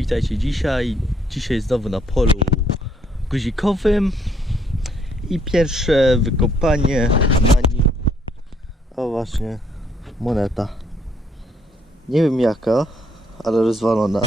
Witajcie dzisiaj. Dzisiaj znowu na polu guzikowym. I pierwsze wykopanie mani. O właśnie, moneta. Nie wiem jaka, ale rozwalona.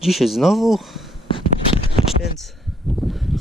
Dzisiaj znowu. Więc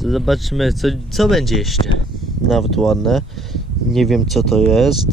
zobaczymy co, co będzie jeszcze. Nawet ładne. Nie wiem co to jest,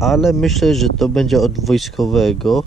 ale myślę, że to będzie od wojskowego.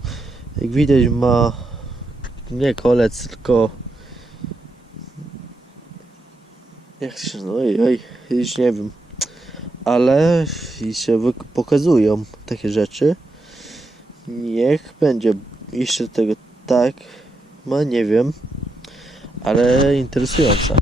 Jak widać ma nie kolec, tylko jak się, no oj, oj, już nie wiem, ale i się pokazują takie rzeczy. Niech będzie jeszcze tego tak, ma nie wiem, ale interesujące.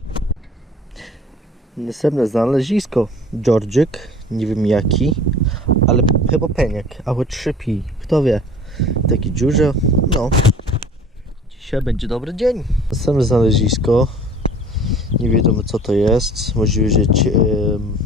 Następne znalezisko. Georgik, nie wiem jaki, ale chyba peniek, albo 3pi, kto wie. Taki dziurze, no. Dzisiaj będzie dobry dzień. Następne znalezisko. Nie wiadomo co to jest. Możliwe, że cie, em,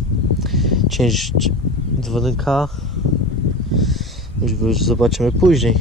część dzwonka. Zobaczymy później.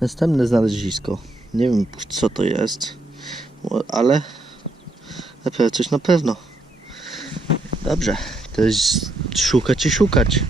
Następne znalezisko. Nie wiem co to jest, ale na pewno coś na pewno. Dobrze, to jest szukać i szukać.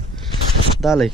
Dalej.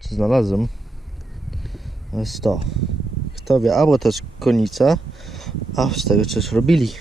Co znalazłem? Jest to. Kto wie, albo to jest konica, a z tego coś robili.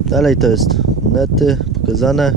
Dalej to jest nety pokazane.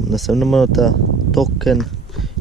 Następna moneta, token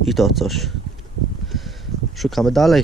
i to coś. Szukamy dalej.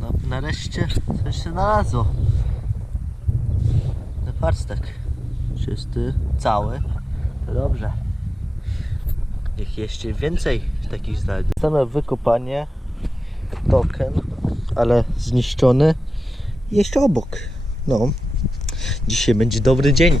No, nareszcie coś się znalazło. Parstek. Czysty, cały. To dobrze. Niech jeszcze więcej takich znajdę. Same wykopanie. Token, ale zniszczony. Jeszcze obok. No. Dzisiaj będzie dobry dzień.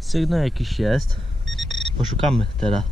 Sygnał jakiś jest. Poszukamy teraz.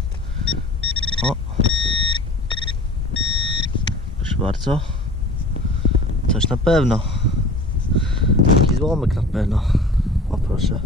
O. Proszę bardzo. Coś na pewno. Taki złomek na pewno. O proszę.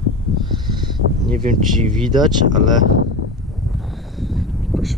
Nie wiem czy widać, ale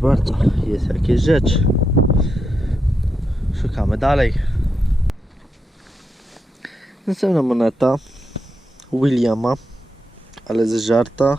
bardzo, jest jakieś rzecz. Szukamy dalej. Następna moneta Williama, ale z żarta.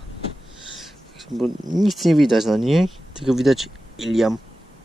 Bo nic nie widać na niej, tylko widać Iliam.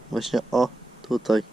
Właśnie o, tutaj.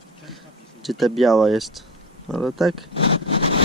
Gdzie ta biała jest. Ale tak,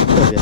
kto wie.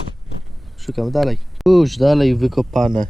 Szukam dalej. Już dalej wykopane.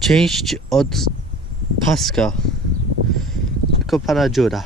Część od paska. Wykopana dziura.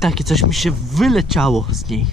Takie coś mi się wyleciało z niej.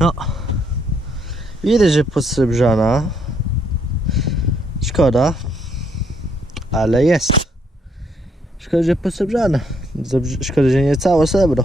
No. Widać, że posrebrzana. Szkoda. Ale jest. Szkoda, że posrebrzana. Szkoda, że nie całe srebro.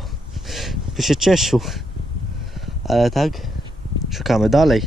By się cieszył. Ale tak. Szukamy dalej.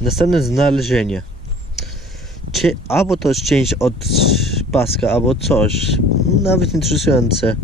Następne znalezienie. Albo to część od paska, albo coś. Nawet interesujące.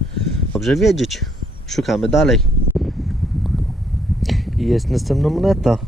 Dobrze wiedzieć. Szukamy dalej. I jest następna moneta.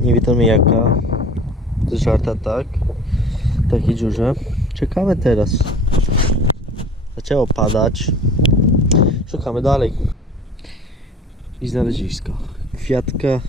Nie wiadomo jaka. Żarta tak. W takiej dziurze. Czekamy teraz. Zaczęło padać. Szukamy dalej. I znalezisko. Kwiatka.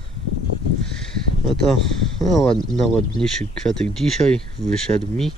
No to no, no, ładniejszy kwiatek dzisiaj wyszedł mi.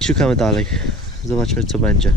Szukamy dalej. Zobaczmy co będzie.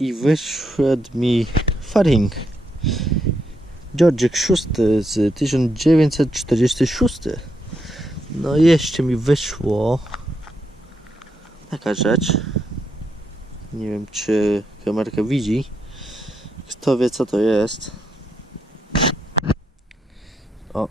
I wyszedł mi Faring. Georgik VI z 1946. No jeszcze mi wyszło taka rzecz. Nie wiem czy kamerka widzi. Kto wie co to jest. O,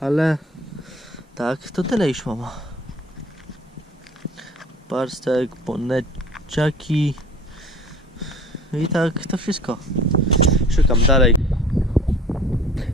ale tak, to tyle już mam. Parstek, poneciaki i tak to wszystko. Szukam dalej.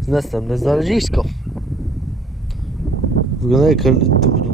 Następne znalezisko. Wygląda jak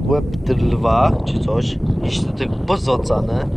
łeb lwa czy coś. Jeśli to tak pozocane.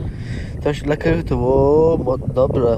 Już dla było mo- dobre.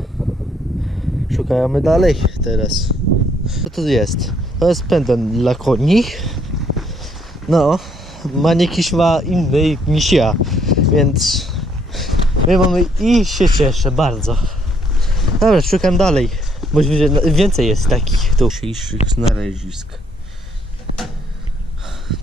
Szukamy dalej teraz. To jest? To jest pendant dla koni. No, ma jakiś ma inny niż ja, więc My mamy i się cieszę bardzo. Dobra, szukam dalej. Możliwe, że więcej jest takich tu. Dzisiejszych znalezisk.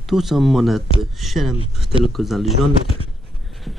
Tu są monety. 7 tylko znalezionych.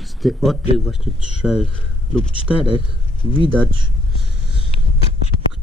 Z tych, od tych właśnie trzech lub czterech widać,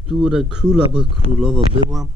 które króla albo królowa była.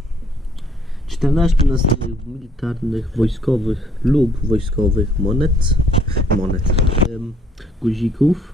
14 następnych militarnych, wojskowych lub wojskowych monet, monet, guzików.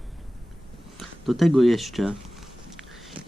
Do tego jeszcze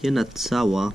jedna cała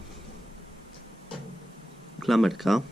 klamerka.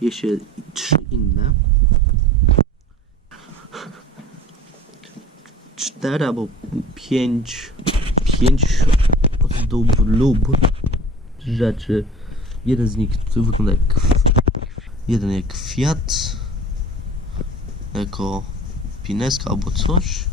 Jeszcze trzy inne. Cztery albo pięć, pięć ozdób lub rzeczy. Jeden z nich wygląda jak jeden jak kwiat, jako pineska albo coś.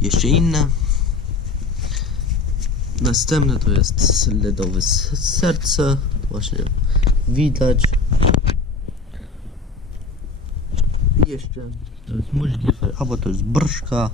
Jeszcze inne. Następne to jest ledowe serce. Właśnie widać. Jeszcze to jest możliwe, albo to jest brszka.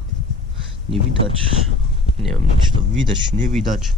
Nie widać. Nie wiem, czy to widać, czy nie widać.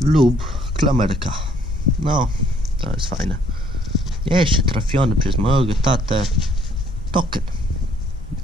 Lub klamerka. No, to jest fajne. Jeszcze trafiony przez mojego tatę token.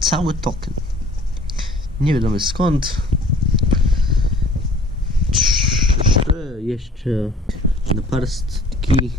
Cały token. Nie wiadomo skąd. Trzy jeszcze naparstki.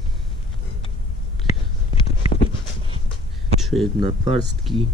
Trzy naparstki.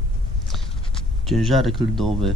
Ciężarek lodowy.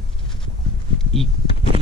I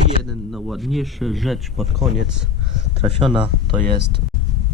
jeden najładniejsza rzecz pod koniec trafiona to jest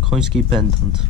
koński pendant.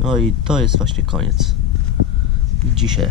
No i to jest właśnie koniec. Dzisiaj.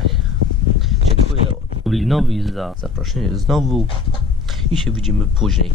Dziękuję Linowi za zaproszenie znowu i się widzimy później.